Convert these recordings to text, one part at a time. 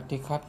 วัสดีครับ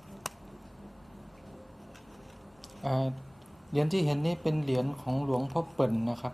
เหรียญที่เห็นนี้เป็นเหรียญของหลวงพ่อเปิ่นนะครับ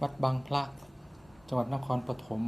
วัดบางพระ จังหวัดนครปฐม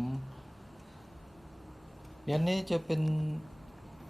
เหรียญนี้จะเป็น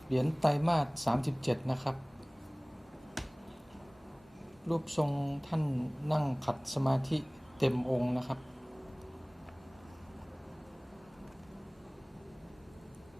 เหรียญไตรมาส37 นะครับ รูปทรงท่านนั่งขัดสมาธิเต็มองค์นะครับ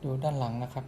ดูด้านหลังนะครับ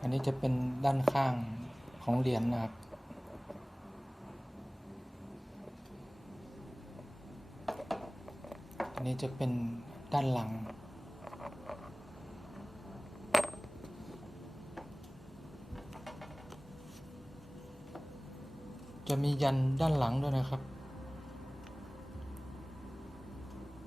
อันนี้จะเป็นด้านข้างของเหรียญนะครับ อันนี้จะเป็นด้านหลังจะมียันด้านหลังด้วยนะครับ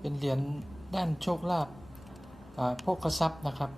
เป็นเหรียญด้านโชคลาภอ่าโภคทรัพย์นะครับ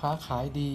ค้าขายดี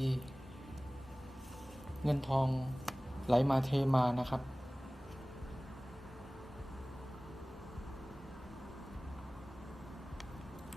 เงินทองไหลมาเทมานะครับ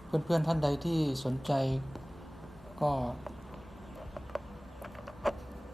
เพื่อนๆท่านใดที่สนใจก็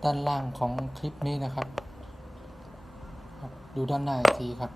ด้านล่างของคลิปนี้นะครับครับดูด้านหน้าอีกทีครับ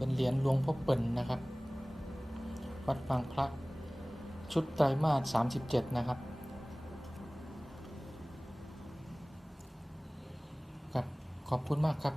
เป็นเหรียญหลวงพ่อเปิ่นนะครับ วัดบางพระชุดไตรมาส 37 นะครับครับ ขอบคุณมากครับ